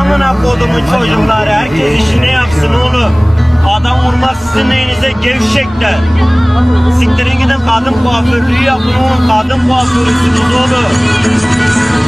Amına kodumun çocukları herkes işini yapsın oğlum. Adam vurmaz sizin neyinize gevşekler. Siktirin gidin kadın kuaförlüğü yapın oğlum. Kadın kuaförüsünüz oğlum.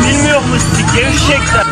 Bilmiyor musunuz gevşekler.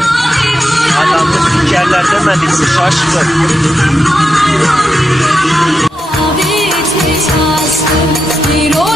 Adamı sikerler demedik mi şaşkın. Bir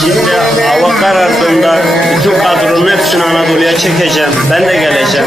Şimdi hava karardığında bütün kadronun hepsini Anadolu'ya çekeceğim. Ben de geleceğim.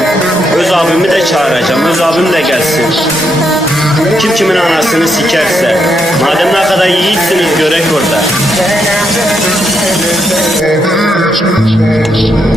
Öz abimi de çağıracağım. Öz abim de gelsin. Kim kimin anasını sikerse. Madem ne kadar yiğitsiniz görek orada.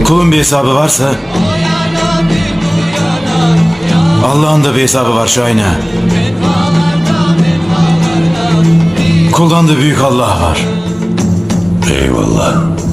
Kulun bir hesabı varsa Allah'ın da bir hesabı var Şahin'e. Kuldan da büyük Allah var. Eyvallah.